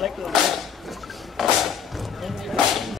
Lecker.